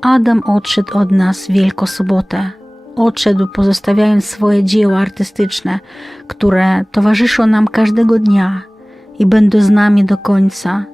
Adam odszedł od nas w Wielką Sobotę. Odszedł pozostawiając swoje dzieła artystyczne, które towarzyszą nam każdego dnia i będą z nami do końca.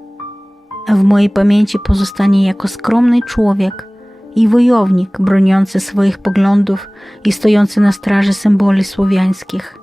W mojej pamięci pozostanie jako skromny człowiek i wojownik broniący swoich poglądów i stojący na straży symboli słowiańskich.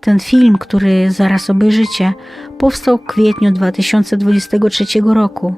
Ten film, który zaraz obejrzycie, powstał w kwietniu 2023 roku,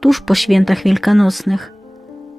tuż po świętach wielkanocnych.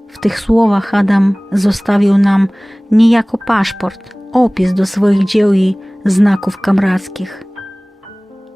W tych słowach Adam zostawił nam niejako paszport, opis do swoich dzieł i znaków kamrackich.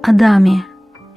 Adamie,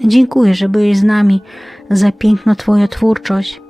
dziękuję, że byłeś z nami za piękną Twoją twórczość.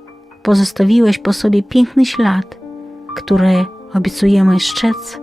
Pozostawiłeś po sobie piękny ślad, który obiecujemy szczec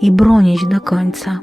i bronić do końca.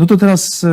No to teraz e,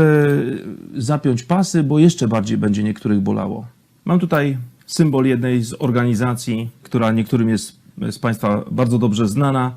zapiąć pasy, bo jeszcze bardziej będzie niektórych bolało. Mam tutaj symbol jednej z organizacji, która niektórym jest z Państwa bardzo dobrze znana.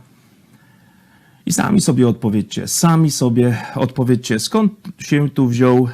I sami sobie odpowiedzcie, sami sobie odpowiedzcie, skąd się tu wziął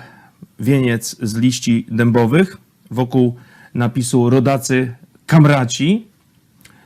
wieniec z liści dębowych wokół napisu rodacy kamraci.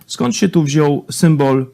Skąd się tu wziął symbol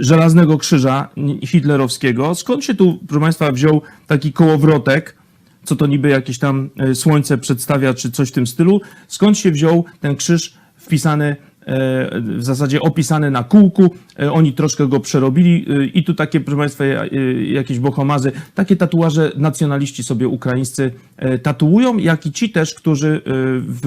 żelaznego krzyża hitlerowskiego? Skąd się tu, proszę Państwa, wziął taki kołowrotek, co to niby jakieś tam e, słońce przedstawia, czy coś w tym stylu? Skąd się wziął ten krzyż wpisany, e, w zasadzie opisany na kółku? E, Oni troszkę go przerobili e, i tu takie, proszę Państwa, e, jakieś bohomazy, takie tatuaże nacjonaliści sobie ukraińscy e, tatuują, jak i ci też, którzy e, w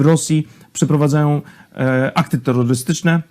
Rosji przeprowadzają e, akty terrorystyczne.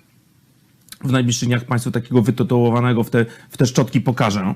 W najbliższych dniach Państwu takiego wytatuowanego w te, w te szczotki pokażę.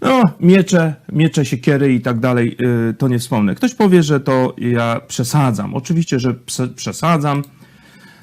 No, miecze, miecze, siekiery i tak dalej, yy, to nie wspomnę. Ktoś powie, że to ja przesadzam. Oczywiście, że prze- przesadzam.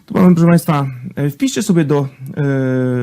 Tu mamy, proszę Państwa, yy, wpiszcie sobie do,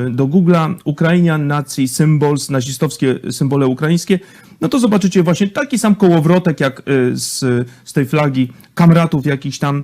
yy, do Google'a Ukrainian Nazi Symbols, nazistowskie symbole ukraińskie. No to zobaczycie właśnie taki sam kołowrotek jak z, z tej flagi kamratów jakiś tam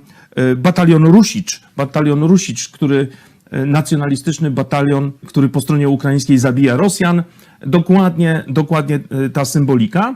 batalion Rusicz, batalion Rusicz, który nacjonalistyczny batalion, który po stronie ukraińskiej zabija Rosjan. Dokładnie, dokładnie yy, ta symbolika.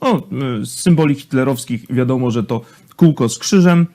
O, y, z symboli hitlerowskich wiadomo, że to kółko z krzyżem,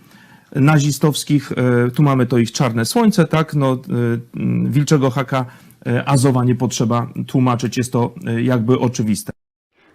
nazistowskich, y, tu mamy to ich czarne słońce, tak, no, wilczego haka Azowa nie potrzeba tłumaczyć, jest to jakby oczywiste.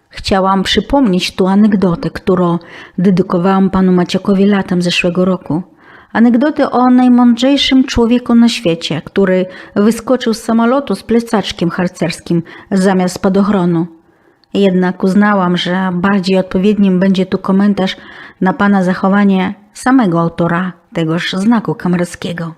Chciałam przypomnieć tu anegdotę, którą dedykowałam panu Maciekowi latem zeszłego roku. Anegdotę o najmądrzejszym człowieku na świecie, który wyskoczył z samolotu z plecaczkiem harcerskim zamiast spadochronu. Jednak uznałam, że bardziej odpowiednim będzie tu komentarz na pana zachowanie samego autora tegoż znaku kamerskiego.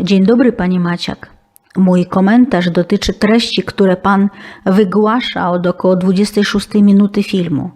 Dzień dobry, panie Maciak. Mój komentarz dotyczy treści, które pan wygłasza od około 26 minuty filmu.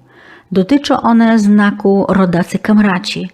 Dotyczą one znaku rodacy kamraci.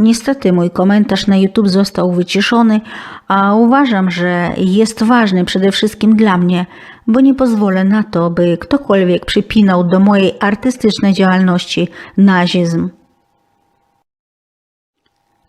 Niestety mój komentarz na YouTube został wyciszony, a uważam, że jest ważny przede wszystkim dla mnie, bo nie pozwolę na to, by ktokolwiek przypinał do mojej artystycznej działalności nazizm.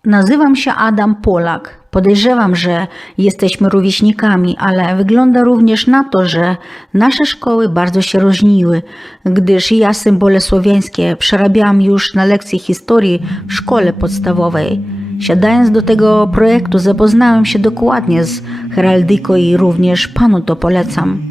Nazywam się Adam Polak. Podejrzewam, że jesteśmy rówieśnikami, ale wygląda również na to, że nasze szkoły bardzo się różniły, gdyż ja symbole słowiańskie przerabiałam już na lekcji historii w szkole podstawowej. Siadając do tego projektu, zapoznałem się dokładnie z heraldyką i również panu to polecam.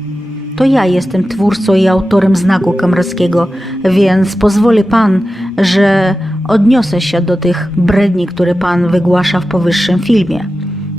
To ja jestem twórcą i autorem znaku kamrowskiego, więc pozwoli pan, że odniosę się do tych bredni, które pan wygłasza w powyższym filmie.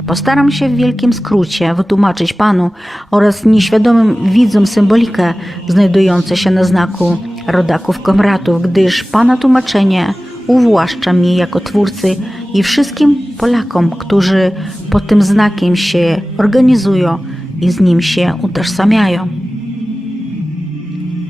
Postaram się w wielkim skrócie wytłumaczyć panu oraz nieświadomym widzom symbolikę znajdującą się na znaku rodaków komratów, gdyż pana tłumaczenie uwłaszcza mnie jako twórcy i wszystkim Polakom, którzy pod tym znakiem się organizują i z nim się utożsamiają.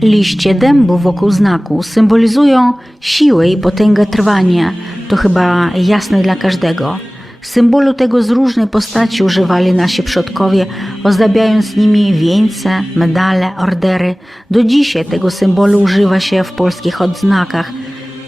Liście dębu wokół znaku symbolizują siłę i potęgę trwania. To chyba jasne dla każdego. Symbolu tego z różnej postaci używali nasi przodkowie, ozdabiając nimi wieńce, medale, ordery. Do dzisiaj tego symbolu używa się w polskich odznakach.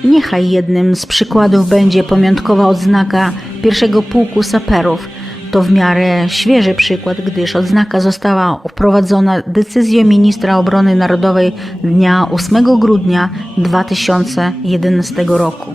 Niechaj jednym z przykładów będzie pamiątkowa odznaka pierwszego pułku saperów. To w miarę świeży przykład, gdyż odznaka została wprowadzona decyzją ministra obrony narodowej dnia 8 grudnia 2011 roku.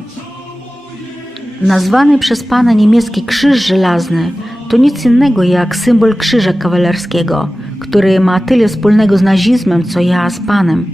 Nazwany przez pana niemiecki krzyż żelazny to nic innego jak symbol krzyża kawalerskiego, który ma tyle wspólnego z nazizmem, co ja z panem.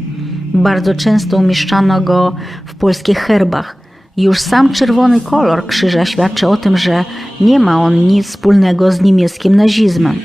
Bardzo często umieszczano go w polskich herbach. Już sam czerwony kolor krzyża świadczy o tym, że nie ma on nic wspólnego z niemieckim nazizmem.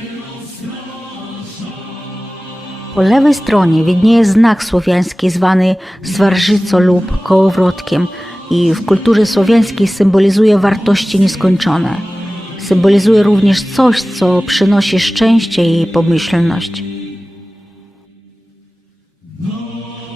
Po lewej stronie widnieje znak słowiański zwany swarżyco lub kołowrotkiem i w kulturze słowiańskiej symbolizuje wartości nieskończone. Symbolizuje również coś, co przynosi szczęście i pomyślność.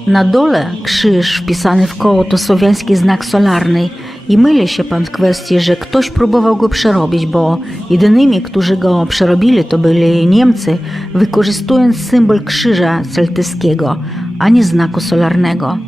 Na dole krzyż wpisany w koło to słowiański znak solarny i myli się pan w kwestii, że ktoś próbował go przerobić, bo jedynymi, którzy go przerobili to byli Niemcy, wykorzystując symbol krzyża celtyckiego, a nie znaku solarnego.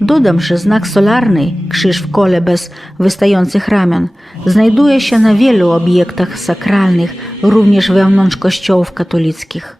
Dodam, że znak solarny, krzyż w kole bez wystających ramion, znajduje się na wielu obiektach sakralnych, również wewnątrz kościołów katolickich.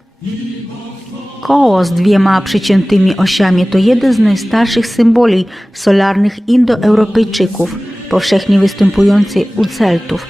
Koło z dwiema przyciętymi osiami to jeden z najstarszych symboli solarnych Indoeuropejczyków, powszechnie występujący u Celtów,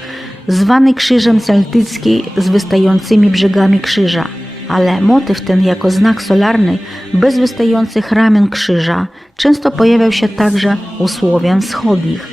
zwany krzyżem celtycki z wystającymi brzegami krzyża. Ale motyw ten jako znak solarny bez wystających ramion krzyża często pojawiał się także u Słowian wschodnich.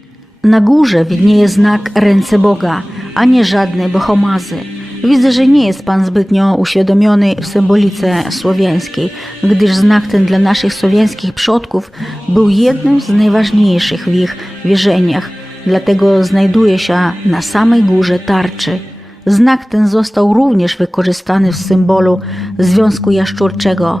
Na górze widnieje znak ręce Boga, a nie żadnej bohomazy. Widzę, że nie jest Pan zbytnio uświadomiony w symbolice słowiańskiej, gdyż znak ten dla naszych słowiańskich przodków był jednym z najważniejszych w ich wierzeniach, dlatego znajduje się na samej górze tarczy. Znak ten został również wykorzystany w symbolu Związku Jaszczurczego,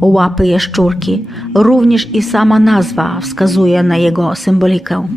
łapy jaszczurki. Również i sama nazwa wskazuje na jego symbolikę.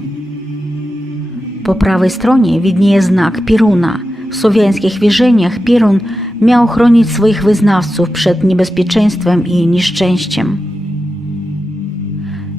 Po prawej stronie widnieje znak Pieruna. Słowiańskich wierzeniach Pierun miał chronić swoich wyznawców przed niebezpieczeństwem i nieszczęściem.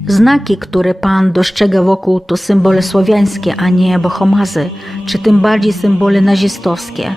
Znaki, które Pan dostrzega wokół, to symbole słowiańskie, a nie bohomazy, czy tym bardziej symbole nazistowskie.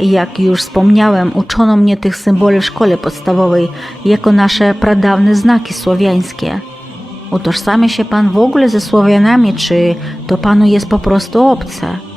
Jak już wspomniałem, uczono mnie tych symboli w szkole podstawowej jako nasze pradawne znaki słowiańskie. Utożsamia się Pan w ogóle ze Słowianami, czy to Panu jest po prostu obce?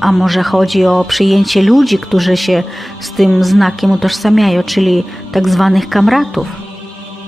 A może chodzi o przyjęcie ludzi, którzy się z tym znakiem utożsamiają, czyli tak zwanych kamratów?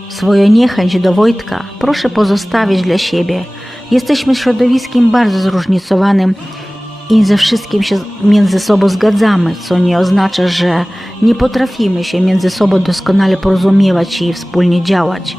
Swoją niechęć do Wojtka proszę pozostawić dla siebie. Jesteśmy środowiskiem bardzo zróżnicowanym i ze wszystkim się między sobą zgadzamy, co nie oznacza, że nie potrafimy się między sobą doskonale porozumiewać i wspólnie działać.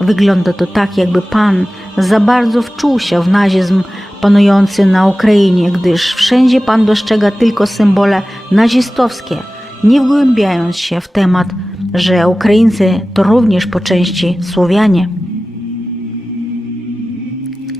Wygląda to tak, jakby Pan za bardzo wczuł się w nazizm panujący na Ukrainie, gdyż wszędzie Pan dostrzega tylko symbole nazistowskie, nie wgłębiając się w temat, że Ukraińcy to również po części Słowianie.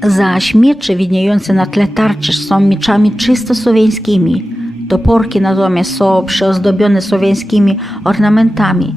Zaś miecze widniejące na tle tarczy są mieczami czysto słowiańskimi. Toporki natomiast są przyozdobione słowiańskimi ornamentami.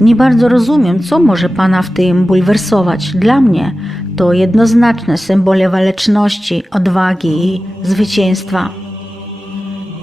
Nie bardzo rozumiem, co może Pana w tym bulwersować. Dla mnie to jednoznaczne symbole waleczności, odwagi i zwycięstwa.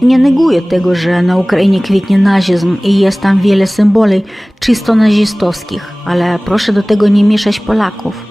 Nie neguję tego, że na Ukrainie kwitnie nazizm i jest tam wiele symboli czysto nazistowskich, ale proszę do tego nie mieszać Polaków.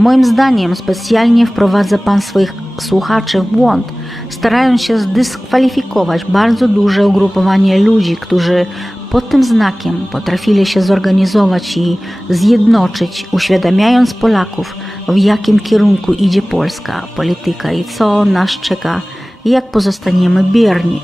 Moim zdaniem specjalnie wprowadza Pan swoich słuchaczy w błąd, starając się zdyskwalifikować bardzo duże ugrupowanie ludzi, którzy pod tym znakiem potrafili się zorganizować i zjednoczyć, uświadamiając Polaków, w jakim kierunku idzie polska polityka i co nas czeka, jak pozostaniemy bierni.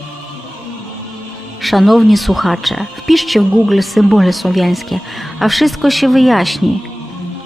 Szanowni słuchacze, wpiszcie w Google symbole słowiańskie, a wszystko się wyjaśni.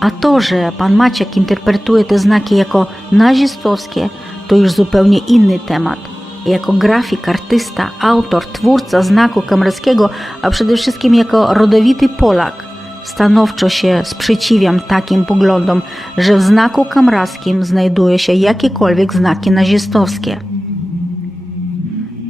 A to, że pan Maciek interpretuje te znaki jako nazistowskie, to już zupełnie inny temat. Jako grafik, artysta, autor, twórca znaku kamrackiego, a przede wszystkim jako rodowity Polak, stanowczo się sprzeciwiam takim poglądom, że w znaku kamrackim znajduje się jakiekolwiek znaki nazistowskie.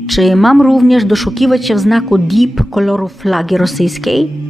Czy mam również doszukiwać się w znaku DIP koloru flagi rosyjskiej?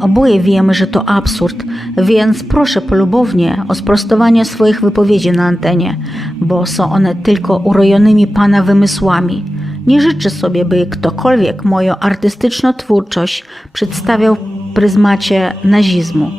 Oboje wiemy, że to absurd, więc proszę polubownie o sprostowanie swoich wypowiedzi na antenie, bo są one tylko urojonymi pana wymysłami. Nie życzę sobie, by ktokolwiek moją artystyczną twórczość przedstawiał w pryzmacie nazizmu,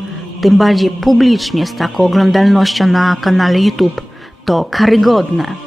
tym bardziej publicznie z taką oglądalnością na kanale YouTube. To karygodne.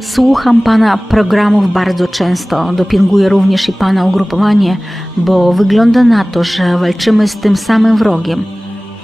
Słucham Pana programów bardzo często, dopinguję również i Pana ugrupowanie, bo wygląda na to, że walczymy z tym samym wrogiem.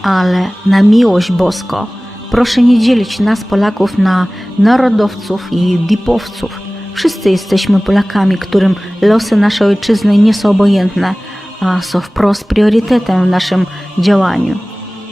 Ale na miłość bosko, proszę nie dzielić nas Polaków na narodowców i dipowców. Wszyscy jesteśmy Polakami, którym losy naszej ojczyzny nie są obojętne, a są wprost priorytetem w naszym działaniu.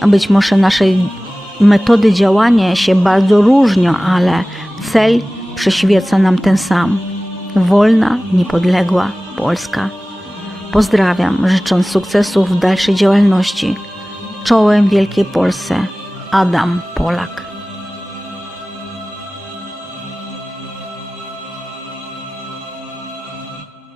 A być może nasze metody działania się bardzo różnią, ale cel przyświeca nam ten sam. Wolna, niepodległa Polska. Pozdrawiam, życząc sukcesów w dalszej działalności. Czołem Wielkiej Polsce. Adam Polak.